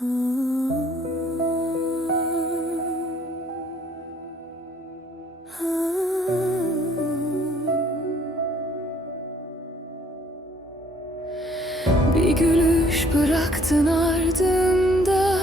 Bir gülüş bıraktın ardında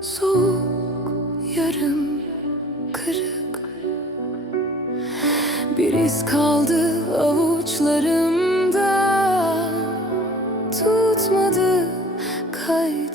Soğuk, yarım, kırık. Bir iz kaldı avuçlarımda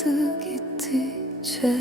kaydı gittikçe.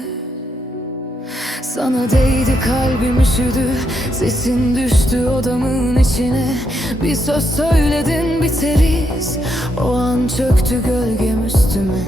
Sana değdi kalbim üşüdü Sesin düştü odamın içine. Bir söz söyledin biteriz. O an çöktü gölgem üstüme.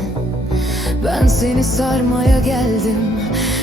Ben seni sarmaya geldim.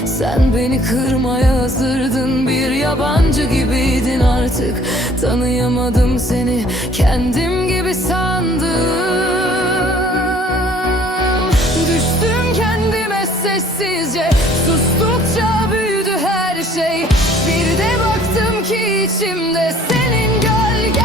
Sen beni kırmaya hazırdın. Bir yabancı gibiydin artık. Tanıyamadım seni. Kendim gibi Sustukça büyüdü her şey. Bir de baktım ki içimde Senin gölgen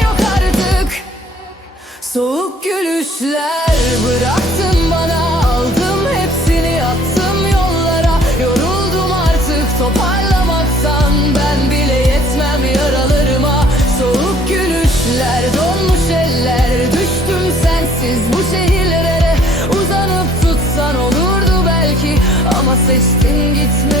It's me.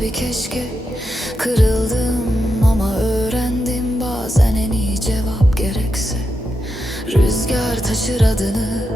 Bir keşke Kırıldım ama öğrendim Bazen en iyi cevap gerekse. Rüzgar taşır adını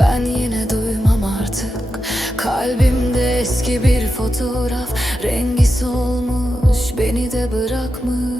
Ben yine duymam artık. Kalbimde eski bir fotoğraf Rengi solmuş Beni de bırakmış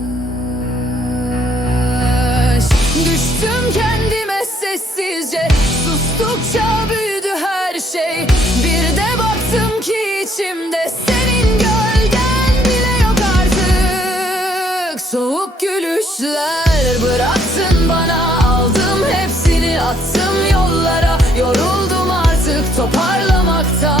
düşler bıraktın bana Aldım hepsini attım yollara. Yoruldum artık toparlamaktan.